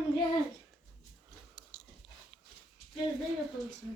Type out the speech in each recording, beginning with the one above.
Tamam gel. Gel de yapalım sana.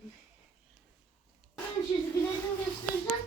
Ben çizgilerini göstereceğim.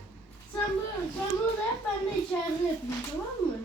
Sen bunu, sen bunu da yap ben de içeride yapayım tamam mı?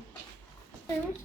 Evet.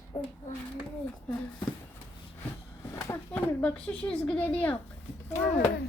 Bak Emir bak şu çizgileri yap. Tamam mı?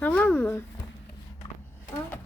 Tamam mı?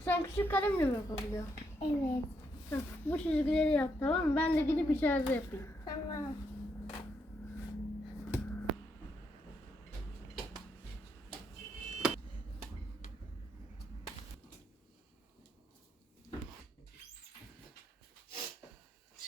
Sen küçük kalemle mi yapabiliyorsun? Evet. Heh, Bu çizgileri yap tamam mı? Ben de gidip içeride yapayım. Tamam.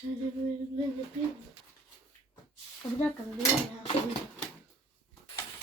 Şöyle böyle ben yapayım. Bir dakika bir dakika.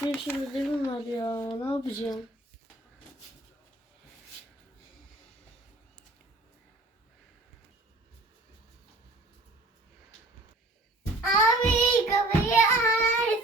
Bir sürü ödevim var ya. Ne yapacağım? Abi kapıyı aç.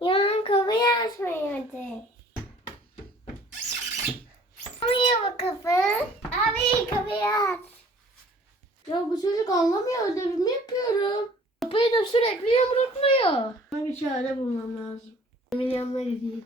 Ya kapıyı açmıyordu. Açmıyor bu kapı. Abi kapıyı aç. Ya bu çocuk anlamıyor ödevimi yapıyorum. Kapıyı da sürekli yumrukluyor. Bana bir çare bulmam lazım. Emir yanına gideyim.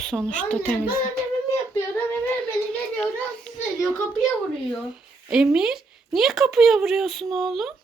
Sonuçta Anne temiz. ben ödevimi yapıyorum. Emir beni geliyor rahatsız ediyor. Kapıya vuruyor. Emir niye kapıya vuruyorsun oğlum?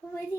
Kapıyı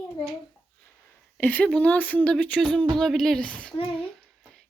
Efe buna aslında bir çözüm bulabiliriz. Ne?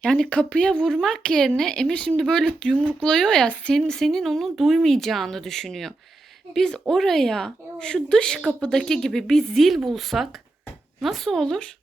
Yani kapıya vurmak yerine Emir şimdi böyle yumrukluyor ya senin, senin onu duymayacağını düşünüyor. Biz oraya şu dış kapıdaki gibi bir zil bulsak nasıl olur?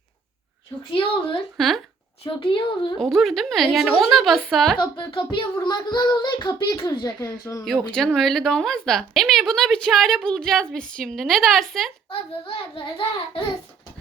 Çok iyi olur. Ha? Çok iyi olur. Olur değil mi? En Yani ona basar. Kapı, kapıya vurmaktan dolayı kapıyı kıracak en sonunda. Yok canım öyle de olmaz da. Emir buna bir çare bulacağız biz şimdi. Ne dersin?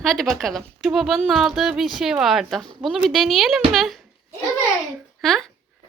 Hadi bakalım. Şu babanın aldığı bir şey vardı. Bunu bir deneyelim mi? Evet. Ha?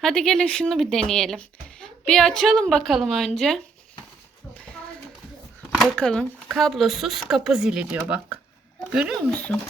Hadi gelin şunu bir deneyelim. Bir açalım bakalım önce. Bakalım. Kablosuz kapı zili diyor bak. Görüyor musun?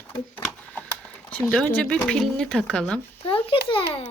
Şimdi önce bir pilini takalım. Çok güzel.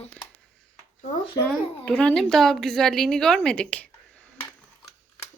Çok güzel. Dur annem daha güzelliğini görmedik.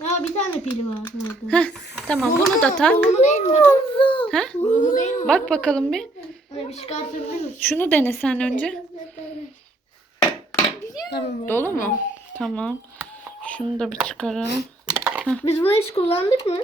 Ya bir tane pili var. orada. Heh, tamam bunu da tak. Değil mi? Ha? Bunu değil mi? Bak bakalım bir. Hani? Şunu dene sen önce. Tamam. Dolu mu? Tamam. Şunu da bir çıkaralım. Biz bunu hiç kullandık mı?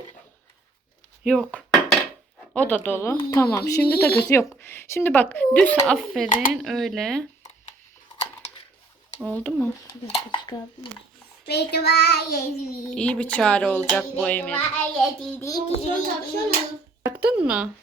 Yok. O da dolu. Tamam. Şimdi takıyoruz. Yok. Şimdi bak. Düz aferin. Öyle. Oldu mu? Bir dakika çıkartayım. İyi bir çare olacak bu Emir. Taktın mı?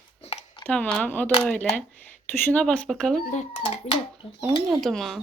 Tamam. O da öyle. Tuşuna bas bakalım. Bir dakika, bir dakika. Olmadı mı?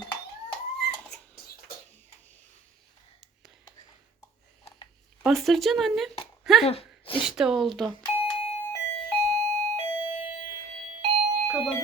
Bastıracaksın anne. Heh. İşte oldu.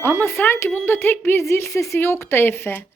Ama sanki bunda tek bir zil sesi yok da Efe.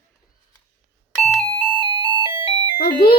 Bu.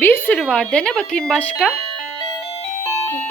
Bir sürü var. Dene bakayım başka.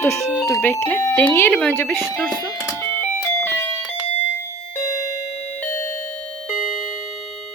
Dur, dur bekle. Deneyelim önce bir şu dursun.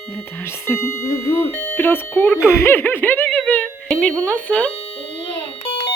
Ne dersin? Biraz korku evleri gibi. Emir bu nasıl?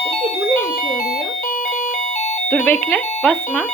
Peki bu ne işe yarıyor? Dur bekle. Basma.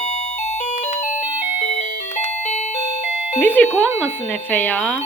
Müzik olmasın Efe ya.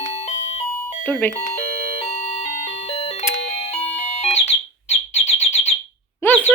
Dur bekle. Nasıl?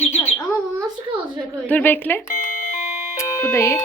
Güzel ama bu nasıl kalacak öyle? Dur bekle. Bu değil.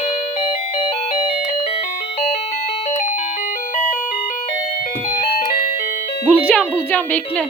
Bulacağım bulacağım bekle.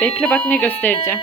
Bekle bak ne göstereceğim.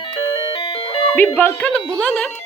Bir bakalım bulalım.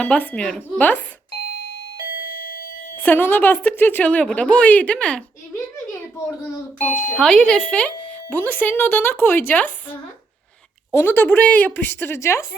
Ben basmıyorum. Bas. Sen ona bastıkça çalıyor burada. Bu iyi değil mi? Emir mi gelip oradan alıp basacak? Hayır Efe. Bunu senin odana koyacağız. Aha. Onu da buraya yapıştıracağız.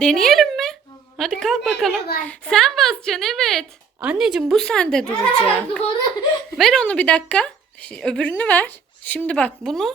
Deneyelim mi? Tamam. Hadi kalk bakalım. Sen basacaksın evet. Anneciğim bu sende duracak. Doğru. Ver onu bir dakika. Şi- Öbürünü ver. Şimdi bak bunu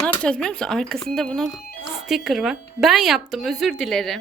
Ne yapacağız biliyor musun? Arkasında bunun sticker var. Ben yaptım özür dilerim.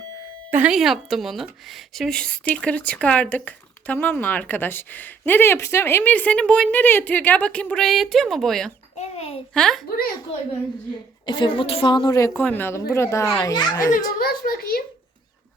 Ben yaptım onu. Şimdi şu sticker'ı çıkardık. Tamam mı arkadaş? Nereye yapıştırıyorum? Emir senin boyun nereye yatıyor? Gel bakayım buraya yatıyor mu boyun? Evet. Ha? Buraya koy bence. Efe mutfağını oraya koymayalım. Burada daha iyi Emir bence. bas bakayım.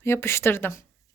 Yapıştırdım.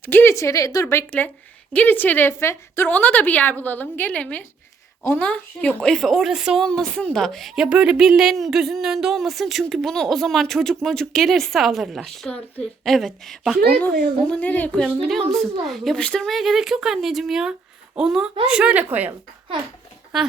Gir içeri. Dur bekle. Gir içeri Efe. Dur ona da bir yer bulalım. Gel Emir. Ona yok Efe orası olmasın da ya böyle birilerinin gözünün önünde olmasın çünkü bunu o zaman çocuk mocuk gelirse alırlar. Çıkartır. Evet. Bak Şuraya onu koyalım. onu nereye koyalım biliyor musun? Lazım. Yapıştırmaya gerek yok anneciğim ya. Onu şöyle koyalım. Heh. Hah.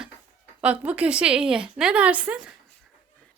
Bak bu köşe iyi. Ne dersin?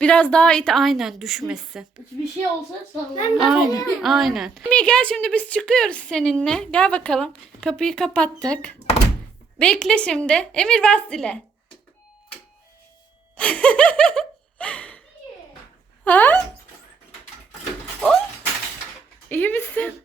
Biraz daha it aynen düşmesin. Bir şey olsa sallan. Aynen. Aynen. Emir gel şimdi biz çıkıyoruz seninle. Gel bakalım. Kapıyı kapattık. Bekle şimdi. Emir bas dile. ha? Oh. İyi misin?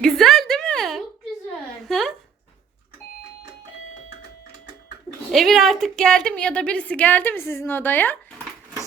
Güzel değil mi? Çok güzel. Ha? Emir artık geldi mi ya da birisi geldi mi sizin odaya?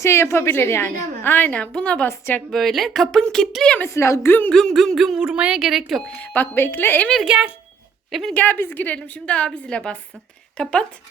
Şey yapabilir yani. Aynen buna basacak böyle. Kapın kilitli ya mesela güm güm güm güm vurmaya gerek yok. Bak bekle Emir gel. Emir gel biz girelim şimdi abi zile bassın. Kapat.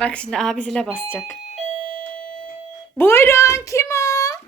Bak şimdi abi zile basacak. Buyurun kim o?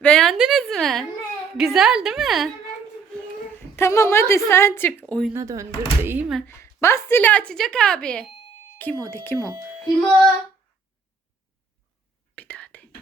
Beğendiniz mi? Güzel değil mi? Tamam hadi sen çık. Oyuna döndürdü iyi mi? Bas zili açacak abi. Kim o de kim o? Kim o? Bir daha de.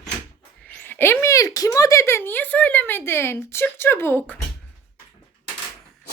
Emir kim o dede niye söylemedin? Çık çabuk.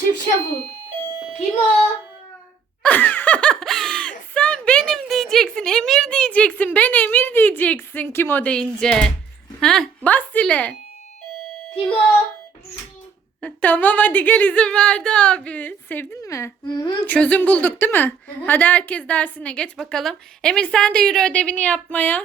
Çık çabuk. Kim o? Sen benim diyeceksin. Emir diyeceksin. Ben Emir diyeceksin kim o deyince. Heh, bas zile. Kim o? Tamam hadi gel izin verdi abi. Sevdin mi? Hı hı, Çözüm bulduk değil mi? hı. Hadi herkes dersine geç bakalım. Emir sen de yürü ödevini yapmaya.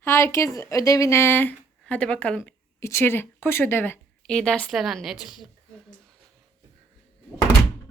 Herkes ödevine. Hadi bakalım içeri. Koş ödeve. İyi dersler anneciğim.